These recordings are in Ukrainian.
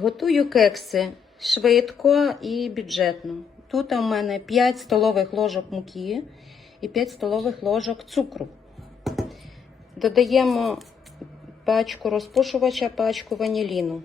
Готую кекси швидко і бюджетно. Тут у мене 5 столових ложок муки і 5 столових ложок цукру. Додаємо пачку розпушувача, пачку ваніліну.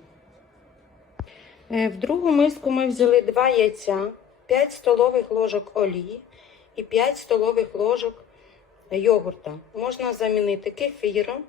Е, В другу миску ми взяли 2 яйця, 5 столових ложок олії і 5 столових ложок йогурта. Можна замінити кефіром,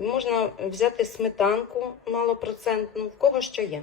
можна взяти сметанку малопроцентну, в кого що є.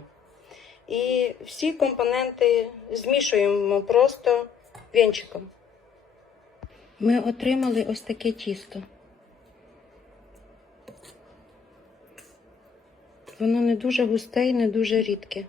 І всі компоненти змішуємо просто вінчиком. Ми отримали ось таке тісто. Воно не дуже густе і не дуже рідке.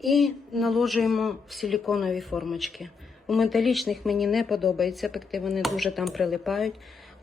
І наложуємо в силіконові формочки. У металічних мені не подобається пекти, вони дуже там прилипають,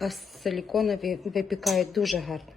а силіконові випікають дуже гарно.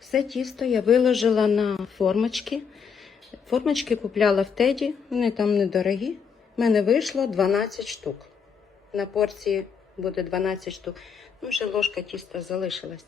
Все тісто я виложила на формочки. Формочки купляла в теді, вони там недорогі. У мене вийшло 12 штук. На порції буде 12 штук. Ну, ще ложка тіста залишилась.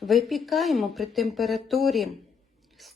Випікаємо при температурі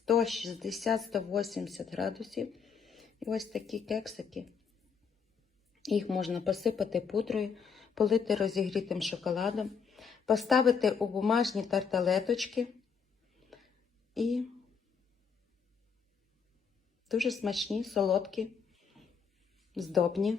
160-180 градусів. І ось такі кексики. Їх можна посипати пудрою, полити розігрітим шоколадом, поставити у бумажні тарталеточки і дуже смачні, солодкі, здобні.